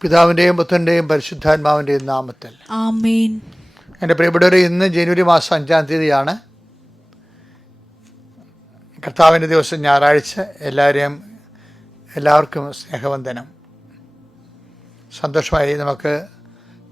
പിതാവിന്റെയും പുത്രന്റെയും പരിശുദ്ധാത്മാവിന്റെയും നാമത്തിൽ. ആമേൻ. എന്റെ പ്രിയപ്പെട്ടവരെ ഇന്ന് ജനുവരി മാസം അഞ്ചാം തീയതിയാണ്. കർത്താവിന്റെ ദിവസം ഞായറാഴ്ച. എല്ലാവരെയും എല്ലാവർക്കും സ്നേഹവന്ദനം. സന്തോഷമായി നമുക്ക്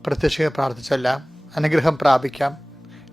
പ്രത്യക്ഷ പ്രാർത്ഥിച്ചെല്ലാം. അനുഗ്രഹം പ്രാപിക്കാം.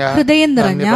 നിറഞ്ഞ ഹൃദയം നിറഞ്ഞ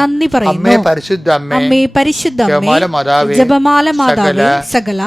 നന്ദി പറയുന്നു. അമ്മേ പരിശുദ്ധ അമ്മേ. പരിശുദ്ധ ജപമാല മാതാവേ, ജപമാല മാതാവേ സകല സകല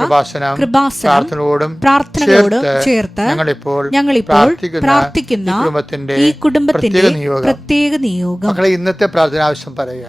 കൃപാസനം, പ്രാർത്ഥനയോടും ചേർത്ത് ഞങ്ങളിപ്പോൾ ഞങ്ങളിപ്പോൾ പ്രാർത്ഥിക്കുന്ന ഈ കുടുംബത്തിന്റെ ഈ കുടുംബത്തിന്റെ പ്രത്യേക നിയോഗം. മക്കളെ ഇന്നത്തെ പ്രാർത്ഥന ആവശ്യം പറയുക.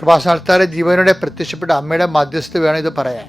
കൃപാസനത്താരെ ജീവനോടെ പ്രത്യക്ഷപ്പെട്ട അമ്മയുടെ മധ്യസ്ഥ വേണം ഇത് പറയാൻ.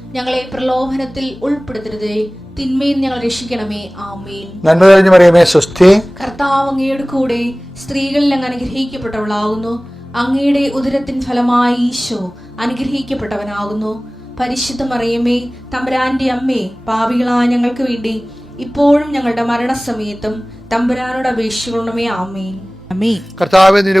ഞങ്ങളെ പ്രലോഭനത്തിൽ ഉൾപ്പെടുത്തരുതേ. തിന്മയിൽ ഞങ്ങൾ രക്ഷിക്കണമേ. ആമേൻ. നന്മ കഴിഞ്ഞു പറയുമേ സ്വസ്തി. കർത്താവ് അങ്ങയുടെ കൂടെ സ്ത്രീകളിൽ അങ്ങ് അനുഗ്രഹിക്കപ്പെട്ടവളാകുന്നു. അങ്ങയുടെ ഉദരത്തിൻ ഫലമായി ഈശോ അനുഗ്രഹിക്കപ്പെട്ടവനാകുന്നു. പരിശുദ്ധ മറിയമേ തമ്പുരാന്റെ അമ്മേ പാവികളായ ഞങ്ങൾക്ക് വേണ്ടി ഇപ്പോഴും ഞങ്ങളുടെ മരണസമയത്തും തമ്പുരാനോട് അപേക്ഷിക്കണമേ. ആമേൻ. കർത്താവ് നിന്റെ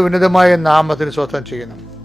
ഉന്നതമായ നാമത്തിന് സ്വന്തം ചെയ്യുന്നു.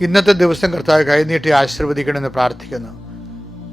ഇന്നത്തെ ദിവസം കർത്താവ് കൈനീട്ടി ആശീർവദിക്കണമെന്ന് പ്രാർത്ഥിക്കുന്നു.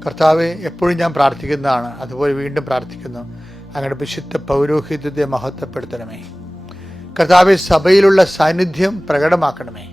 കർത്താവ് എപ്പോഴും ഞാൻ പ്രാർത്ഥിക്കുന്നതാണ്. അതുപോലെ വീണ്ടും പ്രാർത്ഥിക്കുന്നു. അങ്ങയുടെ വിശുദ്ധ പൗരോഹിത്യത്തെ മഹത്വപ്പെടുത്തണമേ. കർത്താവ് സഭയിലുള്ള സാന്നിധ്യം പ്രകടമാക്കണമേ.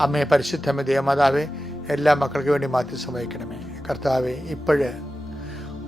അമ്മയെ പരിശുദ്ധമേ ദേവമാതാവെ എല്ലാ മക്കൾക്ക് വേണ്ടി മാറ്റി സമയക്കണമേ കർത്താവെ ഇപ്പോഴ്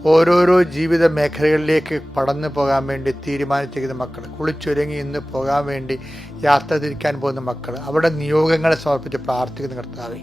ഓരോരോ ജീവിത മേഖലകളിലേക്ക് പടന്നു പോകാൻ വേണ്ടി തീരുമാനിച്ചിരിക്കുന്ന മക്കൾ കുളിച്ചൊരുങ്ങി ഇന്ന് പോകാൻ വേണ്ടി യാത്ര തിരിക്കാൻ പോകുന്ന മക്കൾ അവിടെ നിയോഗങ്ങളെ സമർപ്പിച്ച് പ്രാർത്ഥിക്കുന്ന കർത്താവെ.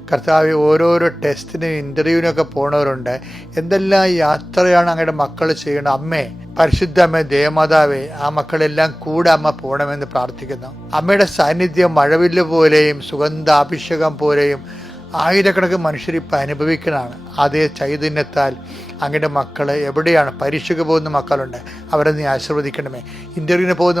കർത്താവ് ഓരോരോ ടെസ്റ്റിനും ഇന്റർവ്യൂവിനൊക്കെ പോണവരുണ്ട്. എന്തെല്ലാം യാത്രയാണ് അങ്ങയുടെ മക്കൾ ചെയ്യണം അമ്മേ പരിശുദ്ധ അമ്മ ദേവമാതാവേ ആ മക്കളെല്ലാം കൂടെ അമ്മ പോകണമെന്ന് പ്രാർത്ഥിക്കുന്നു. അമ്മയുടെ സാന്നിധ്യം മഴവില്ല് പോലെയും സുഗന്ധാഭിഷേകം പോലെയും ആയിരക്കണക്കിന് മനുഷ്യർ ഇപ്പം അനുഭവിക്കുന്നതാണ് അതേ ചൈതന്യത്താൽ അങ്ങയുടെ മക്കൾ എവിടെയാണ് പരീക്ഷയ്ക്ക് പോകുന്ന മക്കളുണ്ട് അവരെ നീ ആശീർവദിക്കണമേ. ഇന്റർവ്യൂവിന് പോകുന്ന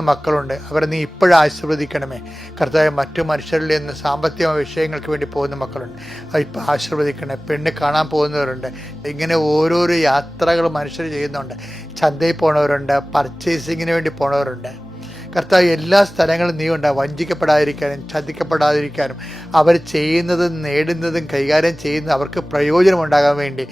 മക്കളുണ്ട് അവരെ നീ ഇപ്പോഴും ആശീർവദിക്കണമേ. കർത്താവ് മറ്റു മനുഷ്യരിൽ നിന്ന് സാമ്പത്തിക വിഷയങ്ങൾക്ക് വേണ്ടി പോകുന്ന മക്കളുണ്ട് ഇപ്പം ആശീർവദിക്കണേ പെണ്ണ് കാണാൻ പോകുന്നവരുണ്ട് ഇങ്ങനെ ഓരോരോ യാത്രകൾ മനുഷ്യർ ചെയ്യുന്നുണ്ട്. ചന്തയിൽ പോണവരുണ്ട് പർച്ചേസിങ്ങിന് വേണ്ടി പോണവരുണ്ട്. കർത്താവ് എല്ലാ സ്ഥലങ്ങളും നീ ഉണ്ടാകും വഞ്ചിക്കപ്പെടാതിരിക്കാനും ചതിക്കപ്പെടാതിരിക്കാനും. അവർ ചെയ്യുന്നതും നേടുന്നതും കൈകാര്യം ചെയ്യുന്ന അവർക്ക് പ്രയോജനമുണ്ടാകാൻ വേണ്ടി.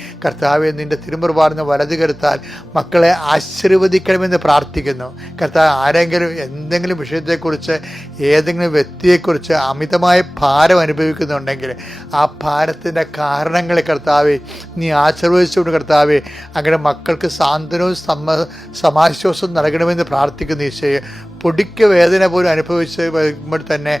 കർത്താവ് നിന്റെ തിരുമുറുപാടുന്ന വലതു കരുത്താൽ മക്കളെ ആശീർവദിക്കണമെന്ന് പ്രാർത്ഥിക്കുന്നു. കർത്താവ് ആരെങ്കിലും എന്തെങ്കിലും വിഷയത്തെക്കുറിച്ച് ഏതെങ്കിലും വ്യക്തിയെക്കുറിച്ച് അമിതമായ ഭാരം അനുഭവിക്കുന്നുണ്ടെങ്കിൽ ആ ഭാരത്തിന്റെ കാരണങ്ങളെ കർത്താവെ നീ ആശീർവദിച്ചുകൊണ്ട് കർത്താവെ അങ്ങനെ മക്കൾക്ക് സാന്ത്വനവും സമ്മ സമാശ്വാസവും നൽകണമെന്ന് പ്രാർത്ഥിക്കുന്നു ഈശോയെ. പൊടിക്ക് വേദന പോലും അനുഭവിച്ച് വരുമ്പോൾ തന്നെ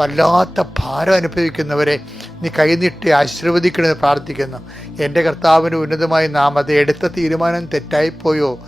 വല്ലാത്ത ഭാരം അനുഭവിക്കുന്നവരെ നീ കൈനീട്ടി ആശീർവദിക്കണമെന്ന് പ്രാർത്ഥിക്കുന്നു. എന്റെ കർത്താവിന് ഉന്നതമായി നാം അത് എടുത്ത തീരുമാനം തെറ്റായിപ്പോയോ?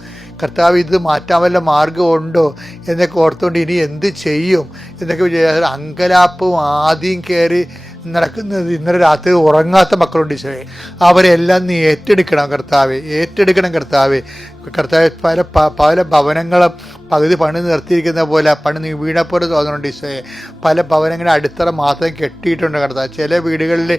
കർത്താവ് ഇത് മാറ്റാൻ വല്ല മാർഗമുണ്ടോ? എന്നൊക്കെ ഓർത്തുകൊണ്ട് ഇനി എന്ത് ചെയ്യും? എന്നൊക്കെ വിചാരിച്ചാൽ അങ്കലാപ്പും ആദ്യം കയറി നടക്കുന്നത് ഇന്നലെ രാത്രി ഉറങ്ങാത്ത മക്കളുണ്ട് ഈശോയെ. അവരെല്ലാം നീ ഏറ്റെടുക്കണം കർത്താവെ ഏറ്റെടുക്കണം കർത്താവെ. കർത്താവ് പല പല ഭവനങ്ങളും പകുതി പണി നിർത്തിയിരിക്കുന്ന പോലെ പണി നീ വീണപ്പോലെ തോന്നുന്നുണ്ട് ഈശോയെ. പല ഭവനങ്ങളും അടിത്തറ മാത്രം കെട്ടിയിട്ടുണ്ട് കർത്താവ്. ചില വീടുകളിൽ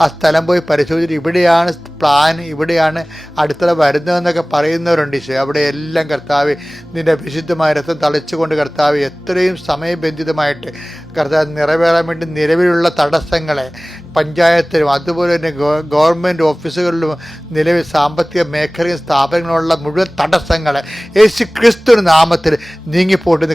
ആ സ്ഥലം പോയി പരിശോധിച്ചിട്ട് ഇവിടെയാണ് പ്ലാൻ ഇവിടെയാണ് അടിത്തറ വരുന്നതെന്നൊക്കെ പറയുന്നവരുണ്ട് ഈശോ അവിടെ എല്ലാം കർത്താവ് നിന്റെ വിശുദ്ധമായ രസം തളിച്ചുകൊണ്ട് കർത്താവ് എത്രയും സമയബന്ധിതമായിട്ട് കർത്താവ് നിറവേറാൻ വേണ്ടി നിലവിലുള്ള തടസ്സങ്ങളെ പഞ്ചായത്തിലും അതുപോലെ തന്നെ ഗവൺമെന്റ് ഓഫീസുകളിലും നിലവിൽ സാമ്പത്തിക മേഖലയും സ്ഥാപനങ്ങളുള്ള മുഴുവൻ തടസ്സങ്ങളെ യേശു ക്രിസ്തു നാമത്തിൽ നീങ്ങിപ്പോട്ടെന്ന്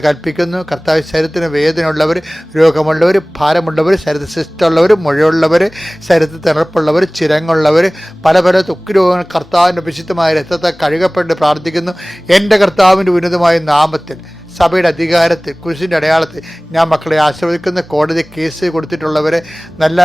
കൽപ്പിക്കുന്നു. കർത്താവ് ശരീരത്തിന് വേദനയുള്ളവർ രോഗമുള്ളവർ ഭാരമുള്ളവർ ശരീരത്തിൽ സിസ്റ്റുള്ളവർ മുഴയുള്ളവർ ശരീരത്തിൽ തിണർപ്പുള്ളവർ ചിരങ്ങുള്ളവർ പല പല തൊക്ക് രോഗങ്ങൾ കർത്താവിന്റെ വിശുദ്ധമായ രക്തത്തെ കഴുകപ്പെട്ട് പ്രാർത്ഥിക്കുന്നു. എന്റെ കർത്താവിന്റെ ഉന്നതമായ നാമത്തിൽ സഭയുടെ അധികാരത്തിൽ കുരിശിന്റെ അടയാളത്തിൽ ഞാൻ മക്കളെ ആശ്രവദിക്കുന്ന കോടതി കേസ് കൊടുത്തിട്ടുള്ളവരെ നല്ല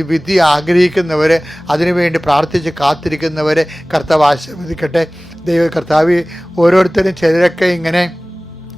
വിധി- ആഗ്രഹിക്കുന്നവരെ അതിനുവേണ്ടി പ്രാർത്ഥിച്ച് കാത്തിരിക്കുന്നവരെ കർത്താവ് ആശീർവദിക്കട്ടെ. ദൈവ കർത്താവ് ഓരോരുത്തരും ചിലരൊക്കെ ഇങ്ങനെ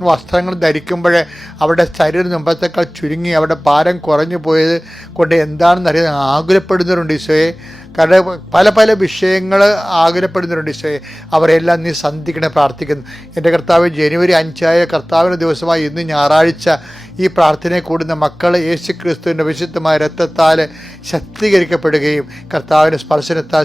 വസ്ത്രങ്ങൾ ധരിക്കുമ്പോഴേ അവരുടെ ശരീരം മുമ്പത്തേക്കാൾ ചുരുങ്ങി അവരുടെ ഭാരം കുറഞ്ഞു പോയത് കൊണ്ട് എന്താണെന്ന് അറിയാൻ ആകുലപ്പെടുന്നവരുണ്ട് ഈശോയെ. കാരണം പല പല വിഷയങ്ങൾ ആകുലപ്പെടുന്നവരുണ്ട് ഈശോയെ. അവരെല്ലാം നീ സന്ധിക്കണേ പ്രാർത്ഥിക്കുന്നു. എന്റെ കർത്താവ് ജനുവരി അഞ്ചായ കർത്താവിന്റെ ദിവസമായി ഇന്ന് ഞായറാഴ്ച ഈ പ്രാർത്ഥനയെ കൂടുന്ന മക്കൾ യേശു ക്രിസ്തുവിന്റെ വിശുദ്ധമായ രക്തത്താൽ ശക്തീകരിക്കപ്പെടുകയും കർത്താവിന്റെ സ്പർശനത്താൽ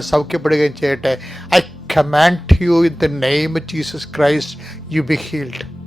സൗഖ്യപ്പെടുകയും ചെയ്യട്ടെ. I command you in the name of Jesus Christ you be healed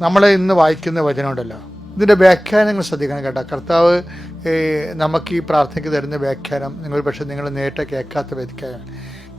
നമ്മൾ ഇന്ന് വായിക്കുന്ന വചനമുണ്ടല്ലോ. ഇതിന്റെ വ്യാഖ്യാനങ്ങൾ ശ്രദ്ധിക്കണം കേട്ടോ. കർത്താവ് നമുക്ക് ഈ പ്രാർത്ഥനയ്ക്ക് തരുന്ന വ്യാഖ്യാനം നിങ്ങൾ പക്ഷേ നിങ്ങൾ നേരിട്ട് കേൾക്കാത്ത വ്യാഖ്യാനം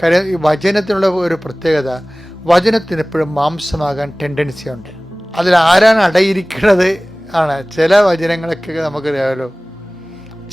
കാര്യം ഈ വചനത്തിനുള്ള ഒരു പ്രത്യേകത വചനത്തിന് എപ്പോഴും മാംസമാകാൻ ടെൻഡൻസി ഉണ്ട്. അതിൽ ആരാണ് അടയിരിക്കുന്നത് ആണ്. ചില വചനങ്ങളൊക്കെ നമുക്കറിയാമല്ലോ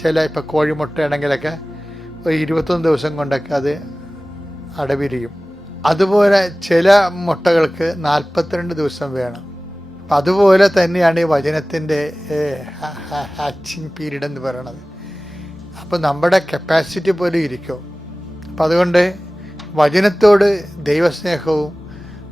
ചില ഇപ്പം കോഴിമുട്ടയാണെങ്കിലൊക്കെ ഒരു ഇരുപത്തൊന്ന് ദിവസം കൊണ്ടൊക്കെ അത് അടവിരിയും. അതുപോലെ ചില മുട്ടകൾക്ക് നാൽപ്പത്തിരണ്ട് ദിവസം വേണം. അതുപോലെ തന്നെയാണ് ഈ വചനത്തിന്റെ ഹാച്ചിങ് പീരീഡ് എന്ന് പറയണത്. അപ്പോൾ നമ്മുടെ കപ്പാസിറ്റി പോലും ഇരിക്കും? അപ്പം അതുകൊണ്ട് വചനത്തോട് ദൈവസ്നേഹവും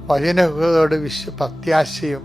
വചനത്തോട് വിശ്വ പ്രത്യാശയും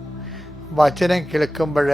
വചനം കേൾക്കുമ്പോൾ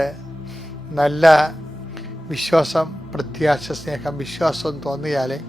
നല്ല വിശ്വാസം പ്രത്യാശ സ്നേഹം വിശ്വാസം തോന്നിയാൽ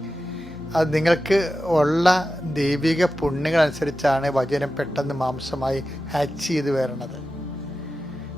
അത് നിങ്ങൾക്ക് ഉള്ള ദൈവിക പുണ്യങ്ങളനുസരിച്ചാണ് വചനം പെട്ടെന്ന് മാംസമായി ഹാച്ച് ചെയ്ത് വരണത്.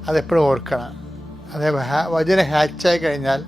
അതെപ്പോഴും ഓർക്കണം. അതേ വചനം ഹാച്ചായി കഴിഞ്ഞാൽ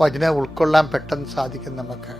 വചനം ഉൾക്കൊള്ളാൻ പെട്ടെന്ന് സാധിക്കും നമുക്ക്.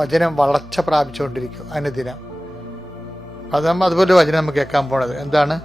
വചനം വളർച്ച പ്രാപിച്ചുകൊണ്ടിരിക്കും അനുദിനം അത് അതുപോലെ വചനം നമുക്ക് കേൾക്കാൻ പോണത്. എന്താണ്?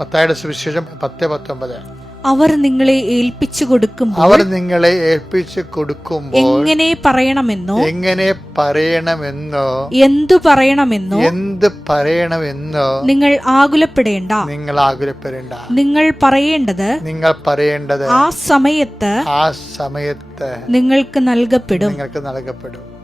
മത്തായുടെ സുവിശേഷം പത്ത് പത്തൊമ്പത്. അവർ നിങ്ങളെ ഏൽപ്പിച്ചു കൊടുക്കും അവർ നിങ്ങളെ ഏൽപ്പിച്ചു കൊടുക്കും എങ്ങനെ പറയണമെന്നോ? എങ്ങനെ പറയണമെന്നോ? എന്തു പറയണമെന്നോ? എന്ത് പറയണമെന്നോ? നിങ്ങൾ ആകുലപ്പെടേണ്ട. നിങ്ങൾ ആകുലപ്പെടേണ്ട. നിങ്ങൾ പറയേണ്ടത് നിങ്ങൾ പറയേണ്ടത് ആ സമയത്ത് ആ സമയത്ത് നിങ്ങൾക്ക് നൽകപ്പെടും. നിങ്ങൾക്ക് നൽകപ്പെടും.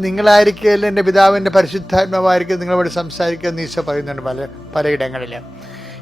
നിങ്ങളായിരിക്കും എന്റെ പിതാവിന്റെ പരിശുദ്ധാത്മാവായിരിക്കും നിങ്ങളോട് സംസാരിക്കുക നീശ പറയുന്നുണ്ട് പല പലയിടങ്ങളിൽ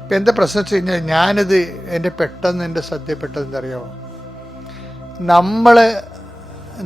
ഇപ്പം എന്താ പ്രശ്നം വെച്ച് കഴിഞ്ഞാൽ ഞാനിത് എന്റെ പെട്ടെന്ന് എന്റെ ശ്രദ്ധപ്പെട്ടത് എന്തറിയാമോ നമ്മൾ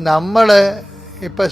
നമ്മൾ ഇപ്പം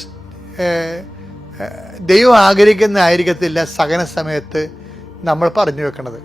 ദൈവം ആഗ്രഹിക്കുന്ന ആയിരിക്കത്തില്ല സഹന സമയത്ത് നമ്മൾ പറഞ്ഞു വെക്കണത്.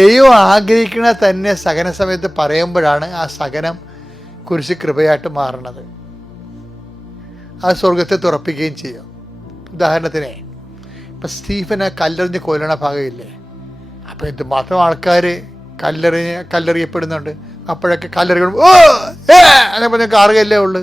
ദൈവം ആഗ്രഹിക്കണ തന്നെ സഹന സമയത്ത് പറയുമ്പോഴാണ് ആ സഹനം കുരിശ് കൃപയായിട്ട് മാറണത്. ആ സ്വർഗത്തെ തുറപ്പിക്കുകയും ചെയ്യും. ഉദാഹരണത്തിന് ഇപ്പം സ്റ്റീഫനെ കല്ലെറിഞ്ഞ് കൊല്ലണ ഭാഗമില്ലേ? അപ്പം എന്തുമാത്രം ആൾക്കാർ കല്ലെറി കല്ലെറിയപ്പെടുന്നുണ്ട്. അപ്പോഴൊക്കെ കല്ലെറികൾ ഓ കാറുകയല്ലേ ഉള്ളു.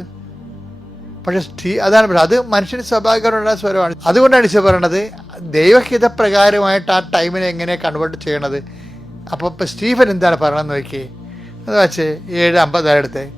പക്ഷെ സ്റ്റീ അതാണ്. അത് മനുഷ്യന് സ്വാഭാവികമായിട്ടുള്ള സ്വരമാണ്. അതുകൊണ്ടാണ് ഈശോ പറയണത് ദൈവഹിതപ്രകാരമായിട്ട് ആ ടൈമിനെ എങ്ങനെ കൺവേർട്ട് ചെയ്യണത്? അപ്പോൾ സ്റ്റീഫൻ എന്താണ് പറയണമെന്ന് നോക്കി അത് വെച്ച് ഏഴ് അമ്പതായിരത്തെ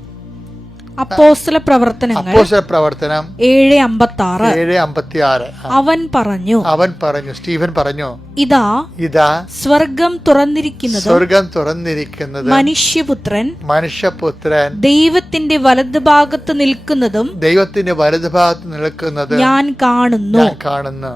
അപ്പോസ്തല പ്രവർത്തനങ്ങൾ അപ്പോസ്തല പ്രവർത്തനം ഏഴ് അമ്പത്തി ആറ് ഏഴ് അമ്പത്തി ആറ് അവൻ പറഞ്ഞു അവൻ പറഞ്ഞു സ്റ്റീഫൻ പറഞ്ഞു ഇതാ ഇതാ സ്വർഗം തുറന്നിരിക്കുന്നത് സ്വർഗം തുറന്നിരിക്കുന്നത് മനുഷ്യപുത്രൻ മനുഷ്യപുത്രൻ ദൈവത്തിന്റെ വലതുഭാഗത്ത് നിൽക്കുന്നതും ദൈവത്തിന്റെ വലതുഭാഗത്ത് നിൽക്കുന്നതും ഞാൻ കാണുന്നു. കാണുന്നു.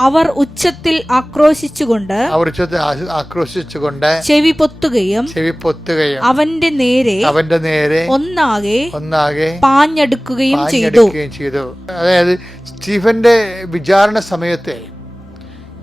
അവർ ഉച്ചത്തിൽ ആക്രോശിച്ചുകൊണ്ട് അവർ ഉച്ചത്തിൽ ആക്രോശിച്ചുകൊണ്ട് ചെവി പൊത്തുകയും ചെവി പൊത്തുകയും അവന്റെ നേരെ അവന്റെ നേരെ ഒന്നാകെ ഒന്നാകെ പാഞ്ഞെടുക്കുകയും ചെയ്തു. ചെയ്തു. അതായത് സ്റ്റീഫന്റെ വിചാരണ സമയത്തെ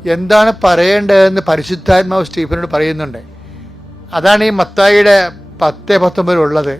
എന്താണ് പറയേണ്ടതെന്ന് പരിശുദ്ധാത്മാവ് സ്റ്റീഫനോട് പറയുന്നുണ്ട്. അതാണ് ഈ മത്തായിയുടെ പത്ത് പത്തൊമ്പതിലുള്ളത്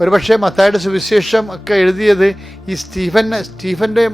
ഒരുപക്ഷെ മത്തായിയുടെ സുവിശേഷം ഒക്കെ എഴുതിയത് ഈ സ്റ്റീഫൻ സ്റ്റീഫന്റെ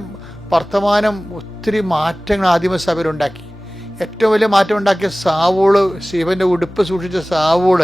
വർത്തമാനം ഒത്തിരി മാറ്റങ്ങൾ ആദിമസഭയിലുണ്ടാക്കി ഏറ്റവും വലിയ മാറ്റം ഉണ്ടാക്കിയ സാവൂൾ ശിവന്റെ ഉടുപ്പ് സൂക്ഷിച്ച സാവൂൾ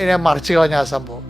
എന്നെ മറിച്ച് കളഞ്ഞ ആ സംഭവം.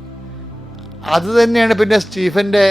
അത് തന്നെയാണ് പിന്നെ സ്റ്റീഫന്റെ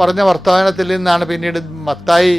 പറഞ്ഞ വർത്തമാനത്തിൽ നിന്നാണ് പിന്നീട് മത്തായി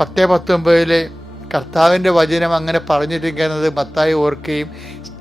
പത്തേ പത്തൊമ്പതിൽ കർത്താവിന്റെ വചനം അങ്ങനെ പറഞ്ഞിരിക്കുന്നത് മത്തായി ഓർക്കുകയും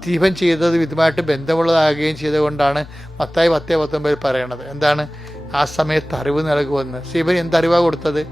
സ്റ്റീഫൻ ചെയ്തത് ഇതുമായിട്ട് ബന്ധമുള്ളതാകുകയും ചെയ്തുകൊണ്ടാണ് മത്തായി പത്തേ പത്തൊമ്പതിൽ പറയണത്. എന്താണ് ആ സമയത്ത് അറിവ് നൽകുമെന്ന്. സ്റ്റീഫൻ എന്തറിവാണ് കൊടുത്തത്?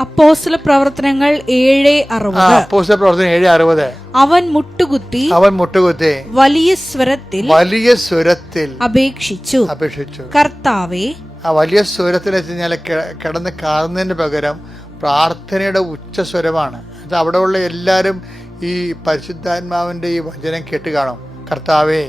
അപ്പോസ്തല പ്രവർത്തനങ്ങൾ ഏഴ് അറുപത്. അപ്പോസ്റ്റൽ പ്രവർത്തനം ഏഴ് അറുപത്. അവൻ മുട്ടുകുത്തി അവൻ മുട്ടുകുത്തി വലിയ സ്വരത്തിൽ വലിയ സ്വരത്തിൽ അപേക്ഷിച്ചു. അപേക്ഷിച്ചു. കർത്താവേ ആ വലിയ സ്വരത്തിൽ വെച്ച് കഴിഞ്ഞാൽ കി- കിടന്ന് കാണുന്നതിന് പകരം പ്രാർത്ഥനയുടെ ഉച്ചസ്വരമാണ് സ്വരമാണ്. അവിടെ ഉള്ള എല്ലാവരും ഈ പരിശുദ്ധാത്മാവിന്റെ ഈ വചനം കേട്ട് കാണും. കർത്താവേ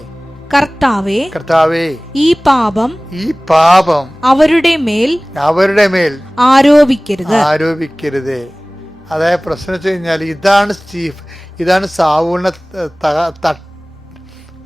കർത്താവേ കർത്താവേ ഈ പാപം ഈ പാപം അവരുടെ മേൽ അവരുടെ മേൽ ആരോപിക്കരുത്. ആരോപിക്കരുത്. അതായത് പ്രശ്നം വെച്ച് കഴിഞ്ഞാൽ ഇതാണ് സ്റ്റീഫ് ഇതാണ് സാവൂണ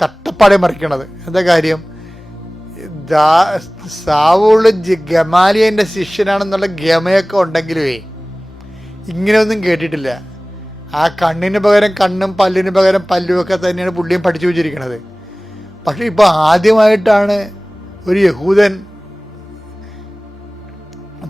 തട്ടപ്പാടെ മറിക്കണത്. എന്താ കാര്യം? സാവൂൾ ഗമാലിയന്റെ ശിഷ്യനാണെന്നുള്ള ഗമയൊക്കെ ഉണ്ടെങ്കിലുവേ ഇങ്ങനെയൊന്നും കേട്ടിട്ടില്ല. ആ കണ്ണിന് പകരം കണ്ണും പല്ലിന് പകരം പല്ലുമൊക്കെ തന്നെയാണ് പുള്ളിയും പഠിച്ചു വെച്ചിരിക്കുന്നത് പക്ഷെ ഇപ്പോൾ ആദ്യമായിട്ടാണ് ഒരു യഹൂദൻ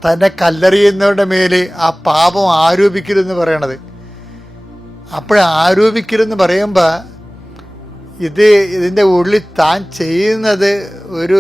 തന്നെ കല്ലെറിയുന്നവരുടെ മേൽ ആ പാപം ആരോപിക്കരുതെന്ന് പറയണത്. അപ്പോൾ ആരോപിക്കരുതെന്ന് പറയുമ്പോൾ ഇത് ഇതിന്റെ ഉള്ളിൽ താൻ ചെയ്യുന്നത് ഒരു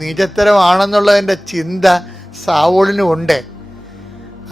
നീചത്തരമാണെന്നുള്ളതിന്റെ ചിന്ത സാവോളിനുണ്ട് ഉണ്ട്.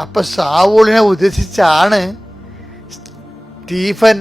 അപ്പം സാവോളിനെ ഉദ്ദേശിച്ചാണ് സ്റ്റീഫൻ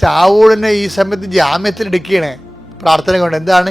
സാവൂളിനെ ഈ സമയത്ത് ജാമ്യത്തിൽ എടുക്കുകയാണ്. പ്രാർത്ഥന കൊണ്ട് എന്താണ്?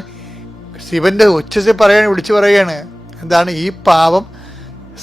ശിവന്റെ ഉച്ചത്തിൽ പറയാണ് വിളിച്ചു പറയുകയാണ് എന്താണ് ഈ പാപം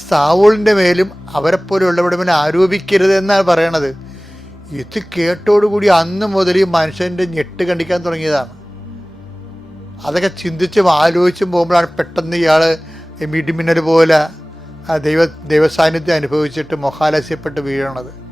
സാവൂളിന്റെ മേലും അവരെപ്പോലുള്ളവരുടെ മേലും ആരോപിക്കരുത് എന്നാണ് പറയണത്. ഇത് കേട്ടോടുകൂടി അന്ന് മുതൽ ഈ മനുഷ്യന്റെ ഞെട്ട് കണ്ടിക്കാൻ തുടങ്ങിയതാണ്. അതൊക്കെ ചിന്തിച്ചും ആലോചിച്ചും പോകുമ്പോഴാണ് പെട്ടെന്ന് ഇയാൾ മിടിമിന്നൽ പോലെ ദൈവ ദൈവസാന്നിധ്യം അനുഭവിച്ചിട്ട് മൊഹാലസ്യപ്പെട്ട് വീഴണത്.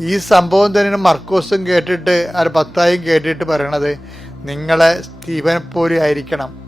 ഈ സംഭവം തന്നെ മർക്കോസും കേട്ടിട്ട് ആ പത്തായും കേട്ടിട്ട് പറയണത്. നിങ്ങളെ സ്റ്റീവനെപ്പോലെ ആയിരിക്കണം.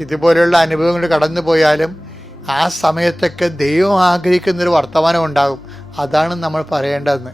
ഇതുപോലെയുള്ള അനുഭവങ്ങൾ കടന്നു പോയാലും ആ സമയത്തൊക്കെ ദൈവം ആഗ്രഹിക്കുന്നൊരു വർത്തമാനം ഉണ്ടാകും. അതാണ് നമ്മൾ പറയേണ്ടതെന്ന്.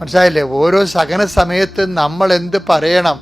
മനസ്സിലായില്ലേ? ഓരോ സഹന സമയത്ത് നമ്മൾ എന്ത് പറയണം?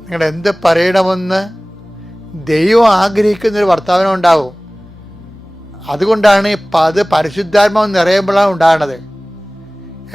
നിങ്ങൾ എന്ത് പറയണമെന്ന് ദൈവം ആഗ്രഹിക്കുന്നൊരു വർത്തമാനം ഉണ്ടാവും അതുകൊണ്ടാണ് അത് പരിശുദ്ധാത്മാവ് നിറയുമ്പോഴാണ് ഉണ്ടാകുന്നത്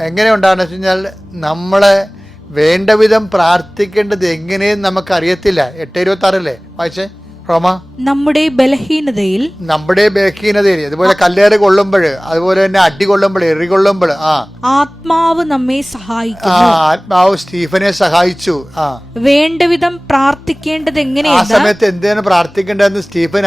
എങ്ങനെ ഉണ്ടാകുന്ന വെച്ച് കഴിഞ്ഞാൽ നമ്മളെ വേണ്ട വിധം പ്രാർത്ഥിക്കേണ്ടത് എങ്ങനെയെന്ന് നമുക്കറിയത്തില്ല. എട്ട് ഇരുപത്താറല്ലേ? വായിച്ചേ? റോമ? നമ്മുടെ ബലഹീനതയിൽ നമ്മുടെ ബലഹീനതയിൽ അതുപോലെ കല്ലേറ് കൊള്ളുമ്പോൾ അതുപോലെ തന്നെ അടി കൊള്ളുമ്പോൾ എറി കൊള്ളുമ്പോൾ ആ. ആത്മാവ് നമ്മെ ആ സഹായിക്കുന്നു ആത്മാവ് സ്റ്റീഫനെ സഹായിച്ചു ആ. വേണ്ടവിധം പ്രാർത്ഥിക്കേണ്ടത് ആ എങ്ങനെയെന്ന് സമയത്ത് എന്തിനാണ് പ്രാർത്ഥിക്കേണ്ടതെന്ന് സ്റ്റീഫൻ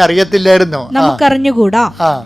അറിയത്തില്ലായിരുന്നു. ആ. നമുക്കറിഞ്ഞുകൂടാ?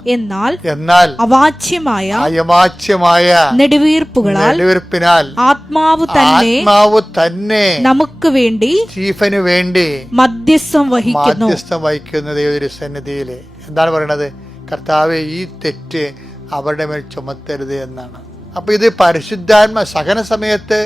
എന്നാൽ എന്നാൽ അവാച്യമായ അയമാച്യമായ നെടുവീർപ്പുകളാൽ നെടുവീർപ്പിനാൽ ആത്മാവ് തന്നെ ആത്മാവ് തന്നെ നമുക്ക് വേണ്ടി സ്റ്റീഫന് വേണ്ടി മധ്യസ്ഥം വഹിക്കുന്നു. മാധ്യസ്ഥം വഹിക്കുന്ന ദൈവത്തിന്റെ സന്നിധിയിൽ. എന്താണ് പറയണത്? കർത്താവ് ഈ തെറ്റ് അവരുടെ മേൽ ചുമത്തരുത് എന്നാണ്. അപ്പൊ ഇത് പരിശുദ്ധാത്മ സഹന സമയത്ത്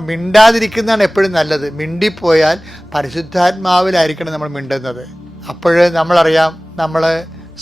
മിണ്ടാതിരിക്കുന്നതാണ് എപ്പോഴും നല്ലത്. മിണ്ടിപ്പോയാൽ പരിശുദ്ധാത്മാവിലായിരിക്കണം നമ്മൾ മിണ്ടുന്നത്. അപ്പോഴ് നമ്മളറിയാം നമ്മൾ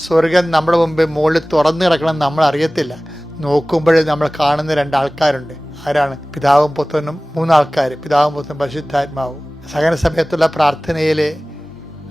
സ്വർഗം നമ്മുടെ മുമ്പിൽ മുകളിൽ തുറന്നു കിടക്കണം നമ്മൾ അറിയത്തില്ല. നോക്കുമ്പോൾ നമ്മൾ കാണുന്ന രണ്ടാൾക്കാരുണ്ട്. ആരാണ്? പിതാവും പുത്രനും മൂന്നാൾക്കാർ പിതാവും പുത്രനും പരിശുദ്ധാത്മാവും. സഹന സമയത്തുള്ള പ്രാർത്ഥനയിൽ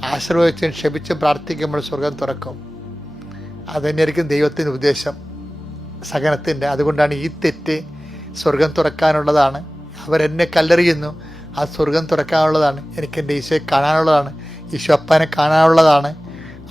ആശ്രയിച്ചും ക്ഷമിച്ചും പ്രാർത്ഥിക്കുമ്പോൾ സ്വർഗം തുറക്കും. അതുതന്നെയായിരിക്കും ദൈവത്തിന്റെ ഉദ്ദേശം. സഹനത്തിന്റെ. അതുകൊണ്ടാണ് ഈ തെറ്റ് സ്വർഗം തുറക്കാനുള്ളതാണ്. അവരെന്നെ കല്ലെറിയുന്നു. ആ സ്വർഗം തുറക്കാനുള്ളതാണ്. എനിക്ക് എന്റെ ഈശോയെ കാണാനുള്ളതാണ്. ഈശോ കാണാനുള്ളതാണ്.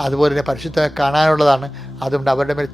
അതുപോലെ തന്നെ പരിശുദ്ധനെ കാണാനുള്ളതാണ്. അതുകൊണ്ട് അവരുടെ മേൽ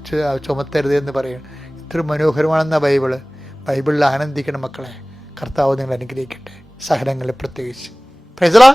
ചുമത്തരുത് എന്ന് പറയുന്നു ഇത്ര മനോഹരമാണെന്ന ബൈബിൾ. ബൈബിളിൽ ആനന്ദിക്കണം മക്കളെ. കർത്താവ് നിങ്ങൾ അനുഗ്രഹിക്കട്ടെ. സഹനങ്ങളിൽ പ്രത്യേകിച്ച്. പ്രൈസലാ